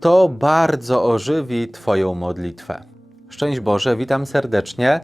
to bardzo ożywi Twoją modlitwę. Szczęść Boże, witam serdecznie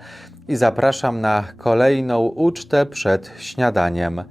i zapraszam na kolejną ucztę przed śniadaniem.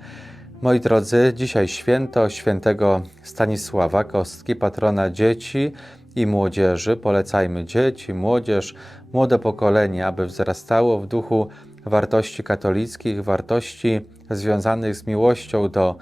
Moi drodzy, dzisiaj święto świętego Stanisława Kostki, patrona dzieci i młodzieży. Polecajmy dzieci, młodzież, młode pokolenie, aby wzrastało w duchu wartości katolickich, wartości związanych z miłością do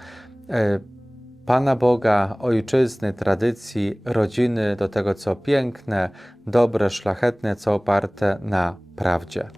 e, Pana Boga, ojczyzny, tradycji, rodziny, do tego, co piękne, dobre, szlachetne, co oparte na prawdzie.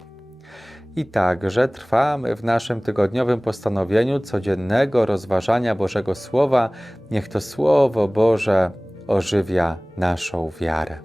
I także trwamy w naszym tygodniowym postanowieniu codziennego rozważania Bożego Słowa. Niech to Słowo Boże ożywia naszą wiarę.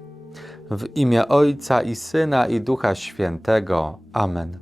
W imię Ojca i Syna i Ducha Świętego. Amen.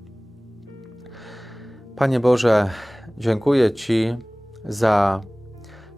Panie Boże, dziękuję Ci za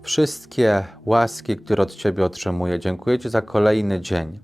wszystkie łaski, które od Ciebie otrzymuję. Dziękuję Ci za kolejny dzień.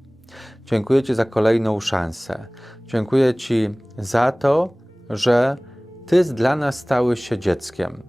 Dziękuję Ci za kolejną szansę. Dziękuję Ci za to, że Ty dla nas stałeś się dzieckiem,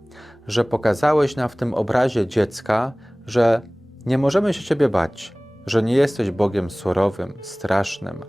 że pokazałeś nam w tym obrazie dziecka, że nie możemy się Ciebie bać, że nie jesteś Bogiem surowym, strasznym,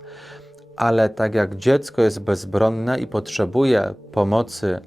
ale tak jak dziecko jest bezbronne i potrzebuje pomocy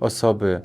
osoby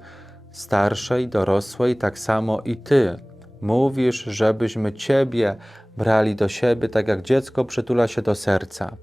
starszej, dorosłej, tak samo i Ty mówisz, żebyśmy Ciebie brali do siebie, tak jak dziecko przytula się do serca.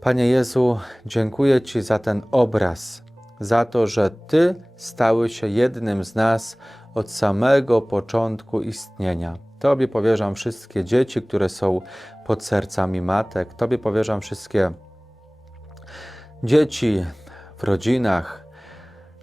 Panie Jezu, dziękuję Ci za ten obraz, za to, że Ty stały się jednym z nas od samego początku istnienia. Tobie powierzam wszystkie dzieci, które są pod sercami matek. Tobie powierzam wszystkie dzieci w rodzinach,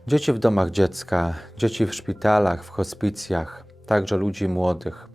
dzieci w domach dziecka, dzieci w szpitalach, w hospicjach, także ludzi młodych,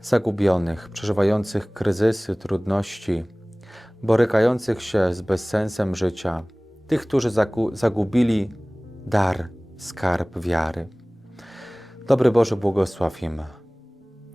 zagubionych, przeżywających kryzysy, trudności, borykających się z bezsensem życia, tych, którzy zagubili dar, skarb wiary. Dobry Boże, błogosław im.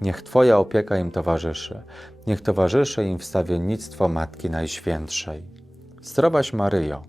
Niech Twoja opieka im towarzyszy. Niech towarzyszy im wstawiennictwo Matki Najświętszej. Zdrowaś Maryjo,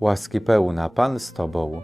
łaski pełna, Pan z Tobą,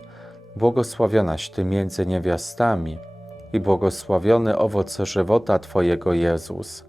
błogosławionaś Ty między niewiastami i błogosławiony owoc żywota Twojego Jezus.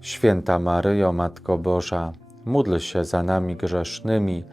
Święta Maryjo, Matko Boża, módl się za nami grzesznymi,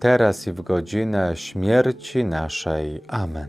teraz i w godzinę śmierci naszej. Amen.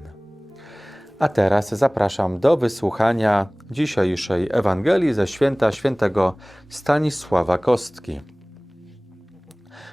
A teraz zapraszam do wysłuchania dzisiejszej Ewangelii ze święta świętego Stanisława Kostki.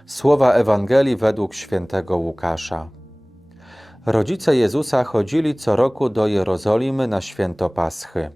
Słowa Ewangelii według świętego Łukasza. Rodzice Jezusa chodzili co roku do Jerozolimy na święto Paschy.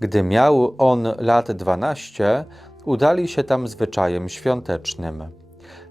Gdy miał on lat dwanaście, udali się tam zwyczajem świątecznym.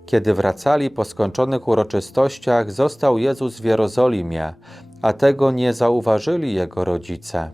Kiedy wracali po skończonych uroczystościach, został Jezus w Jerozolimie, a tego nie zauważyli jego rodzice.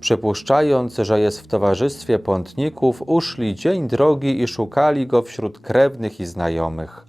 Przypuszczając, że jest w towarzystwie pątników, uszli dzień drogi i szukali go wśród krewnych i znajomych.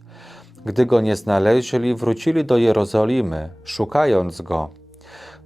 Gdy go nie znaleźli, wrócili do Jerozolimy, szukając go.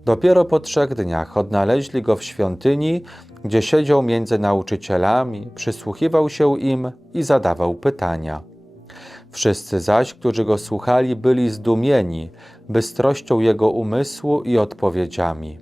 Dopiero po trzech dniach odnaleźli go w świątyni, gdzie siedział między nauczycielami, przysłuchiwał się im i zadawał pytania. Wszyscy zaś, którzy go słuchali, byli zdumieni bystrością jego umysłu i odpowiedziami.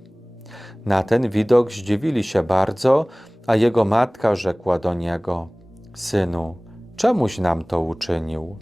Na ten widok zdziwili się bardzo, a jego matka rzekła do niego: Synu, czemuś nam to uczynił?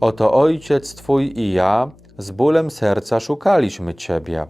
Oto ojciec twój i ja z bólem serca szukaliśmy ciebie.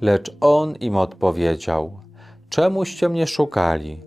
Lecz on im odpowiedział: Czemuście mnie szukali?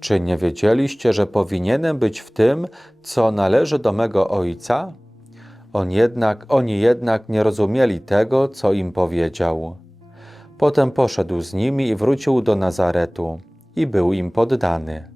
Czy nie wiedzieliście, że powinienem być w tym, co należy do mego ojca? On jednak, oni jednak nie rozumieli tego, co im powiedział. Potem poszedł z nimi i wrócił do Nazaretu i był im poddany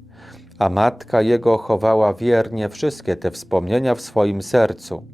a matka jego chowała wiernie wszystkie te wspomnienia w swoim sercu.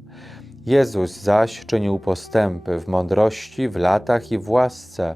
Jezus zaś czynił postępy w mądrości, w latach i w łasce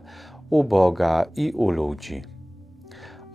u Boga i u ludzi.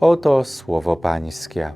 Oto słowo Pańskie.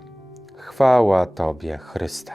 Chwała Tobie, Chryste.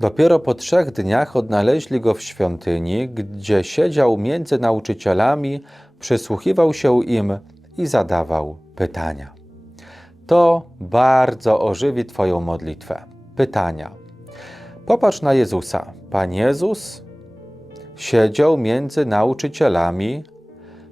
Dopiero po trzech dniach odnaleźli go w świątyni, gdzie siedział między nauczycielami, przysłuchiwał się im i zadawał pytania. To bardzo ożywi Twoją modlitwę. Pytania. Popatrz na Jezusa. Pan Jezus siedział między nauczycielami,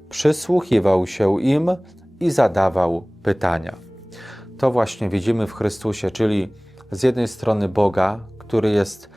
przysłuchiwał się im i zadawał pytania. To właśnie widzimy w Chrystusie, czyli z jednej strony Boga, który jest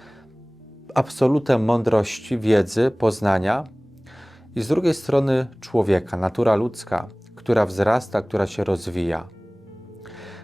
absolutem mądrości, wiedzy, poznania, i z drugiej strony człowieka, natura ludzka, która wzrasta, która się rozwija.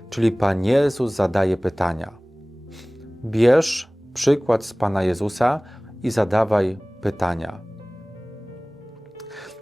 Czyli Pan Jezus zadaje pytania. Bierz przykład z Pana Jezusa i zadawaj pytania.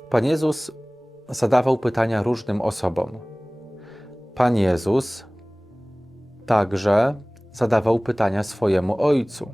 Pan Jezus zadawał pytania różnym osobom. Pan Jezus także zadawał pytania swojemu Ojcu.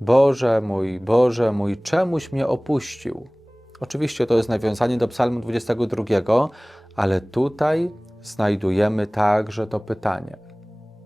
Boże mój, Boże mój, czemuś mnie opuścił? Oczywiście to jest nawiązanie do Psalmu 22, ale tutaj znajdujemy także to pytanie.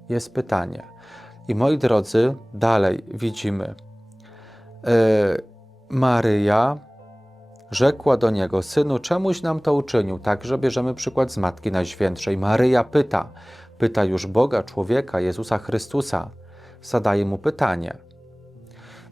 Jest pytanie. I moi drodzy, dalej widzimy. Yy, Maryja rzekła do niego: Synu, czemuś nam to uczynił? Także bierzemy przykład z Matki Najświętszej. Maryja pyta, pyta już Boga, człowieka, Jezusa Chrystusa, zadaje mu pytanie.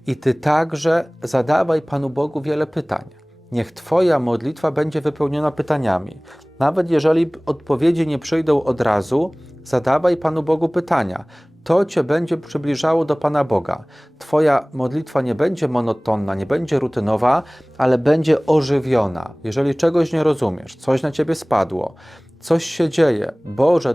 I ty także zadawaj Panu Bogu wiele pytań. Niech Twoja modlitwa będzie wypełniona pytaniami. Nawet jeżeli odpowiedzi nie przyjdą od razu, zadawaj Panu Bogu pytania. To Cię będzie przybliżało do Pana Boga. Twoja modlitwa nie będzie monotonna, nie będzie rutynowa, ale będzie ożywiona. Jeżeli czegoś nie rozumiesz, coś na Ciebie spadło, coś się dzieje, Boże,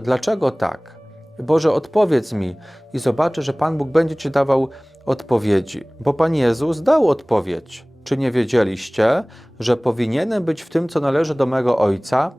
dlaczego tak? Boże, odpowiedz mi i zobaczę, że Pan Bóg będzie Ci dawał odpowiedzi, bo Pan Jezus dał odpowiedź. Czy nie wiedzieliście, że powinienem być w tym, co należy do mego Ojca?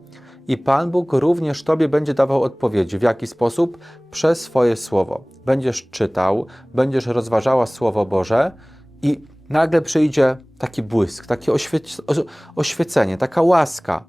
I Pan Bóg również Tobie będzie dawał odpowiedzi. W jaki sposób? Przez swoje słowo. Będziesz czytał, będziesz rozważała Słowo Boże i nagle przyjdzie taki błysk, takie oświec oświecenie, taka łaska.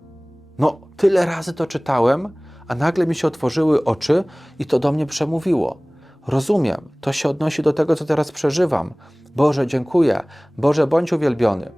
No, tyle razy to czytałem, a nagle mi się otworzyły oczy i to do mnie przemówiło. Rozumiem, to się odnosi do tego, co teraz przeżywam. Boże, dziękuję. Boże, bądź uwielbiony.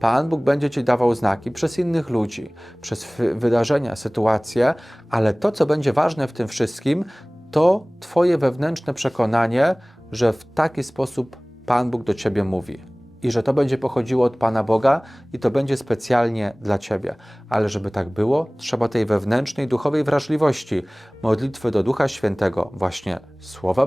Pan Bóg będzie Ci dawał znaki przez innych ludzi, przez wydarzenia, sytuacje, ale to, co będzie ważne w tym wszystkim, to Twoje wewnętrzne przekonanie, że w taki sposób Pan Bóg do Ciebie mówi i że to będzie pochodziło od Pana Boga i to będzie specjalnie dla Ciebie. Ale żeby tak było, trzeba tej wewnętrznej, duchowej wrażliwości, modlitwy do Ducha Świętego, właśnie Słowa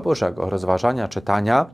Bożego, rozważania, czytania.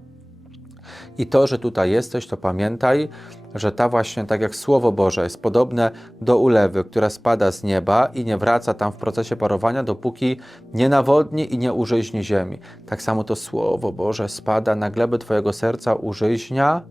I to, że tutaj jesteś, to pamiętaj, że ta właśnie, tak jak Słowo Boże jest podobne do ulewy, która spada z nieba i nie wraca tam w procesie parowania, dopóki nie nawodni i nie użyźni ziemi. Tak samo to Słowo Boże spada na glebę Twojego serca, użyźnia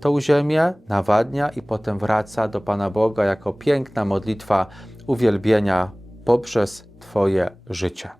tą ziemię, nawadnia i potem wraca do Pana Boga jako piękna modlitwa uwielbienia poprzez Twoje życie.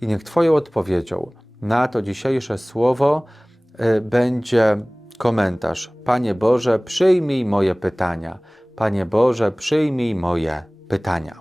I niech Twoją odpowiedzią na to dzisiejsze słowo y, będzie komentarz. Panie Boże, przyjmij moje pytania. Panie Boże, przyjmij moje pytania.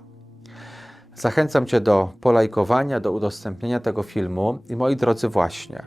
Zachęcam Cię do polajkowania, do udostępnienia tego filmu. I moi drodzy, właśnie.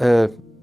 Y,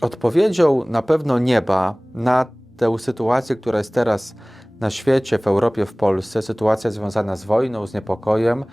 Odpowiedzią na pewno nieba na tę sytuację, która jest teraz na świecie, w Europie, w Polsce, sytuacja związana z wojną, z niepokojem,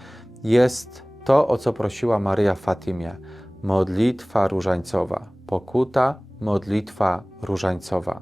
jest to, o co prosiła Maryja w Fatimie. Modlitwa różańcowa. Pokuta, modlitwa różańcowa.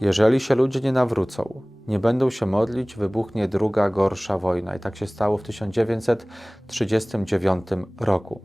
Jeżeli się ludzie nie nawrócą, nie będą się modlić, wybuchnie druga, gorsza wojna. I tak się stało w 1939 roku.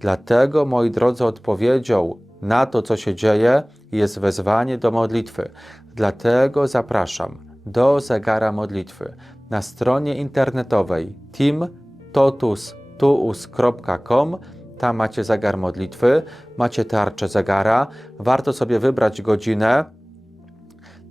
Dlatego, moi drodzy, odpowiedzią na to, co się dzieje, jest wezwanie do modlitwy. Dlatego zapraszam do zegara modlitwy na stronie internetowej teamtotustuus.com. Tam macie zegar modlitwy, macie tarczę zegara. Warto sobie wybrać godzinę,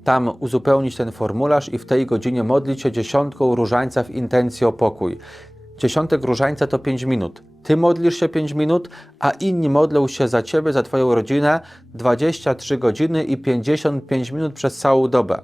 tam uzupełnić ten formularz i w tej godzinie modlić się dziesiątką różańca w intencji o pokój. Dziesiątek różańca to 5 minut. Ty modlisz się 5 minut, a inni modlą się za ciebie, za twoją rodzinę 23 godziny i 55 minut przez całą dobę.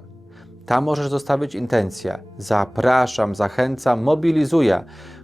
Tam możesz zostawić intencję. Zapraszam, zachęcam, mobilizuję.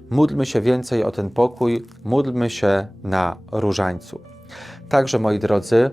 Módlmy się więcej o ten pokój, módlmy się na różańcu. Także moi drodzy,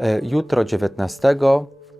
e, jutro 19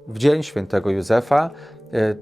w dzień świętego Józefa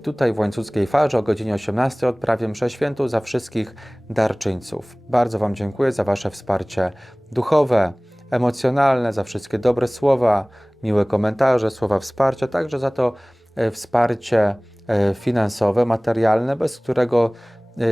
tutaj w Łańcuckiej Farze o godzinie 18 odprawię mszę świętą za wszystkich darczyńców. Bardzo Wam dziękuję za Wasze wsparcie duchowe, emocjonalne, za wszystkie dobre słowa, miłe komentarze, słowa wsparcia, także za to e, wsparcie e, finansowe, materialne, bez którego e,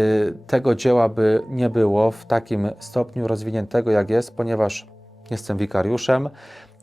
tego dzieła by nie było w takim stopniu rozwiniętego, jak jest, ponieważ jestem wikariuszem,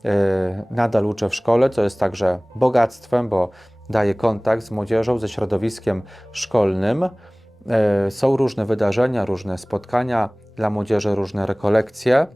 e, nadal uczę w szkole, co jest także bogactwem, bo daję kontakt z młodzieżą, ze środowiskiem szkolnym. E, Są różne wydarzenia, różne spotkania dla młodzieży, różne rekolekcje.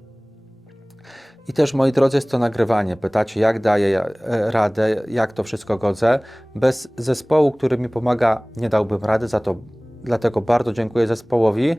I też, moi drodzy, jest to nagrywanie. Pytacie, jak daję e, radę, jak to wszystko godzę. Bez zespołu, który mi pomaga, nie dałbym rady, za to dlatego bardzo dziękuję zespołowi.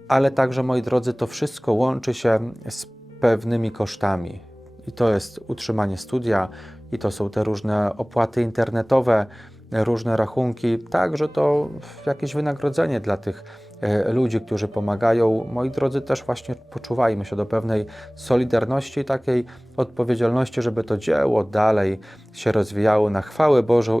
Ale także, moi drodzy, to wszystko łączy się z pewnymi kosztami. I to jest utrzymanie studia, i to są te różne opłaty internetowe, różne rachunki, także to jakieś wynagrodzenie dla tych e, ludzi, którzy pomagają. Moi drodzy, też właśnie poczuwajmy się do pewnej solidarności takiej odpowiedzialności, żeby to dzieło dalej się rozwijało na chwałę Bożą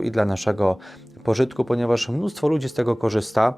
i dla naszego pożytku, ponieważ mnóstwo ludzi z tego korzysta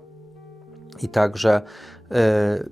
i także e,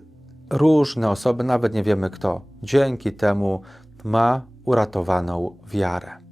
różne osoby, nawet nie wiemy kto, dzięki temu ma uratowaną wiarę.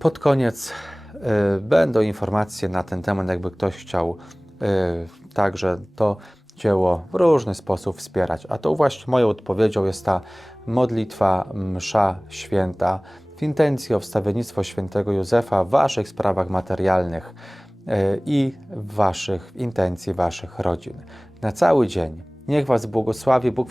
Pod koniec y, będą informacje na ten temat, jakby ktoś chciał y, także to dzieło w różny sposób wspierać. A to właśnie moją odpowiedzią jest ta modlitwa msza święta w intencji o wstawiennictwo świętego Józefa w waszych sprawach materialnych y, i w waszych intencji waszych rodzin. Na cały dzień Niech Was błogosławi Bóg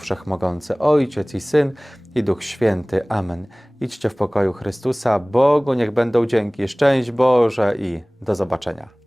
Wszechmogący, Ojciec i Syn i Duch Święty. Amen. Idźcie w pokoju Chrystusa. Bogu niech będą dzięki. Szczęść Boże i do zobaczenia.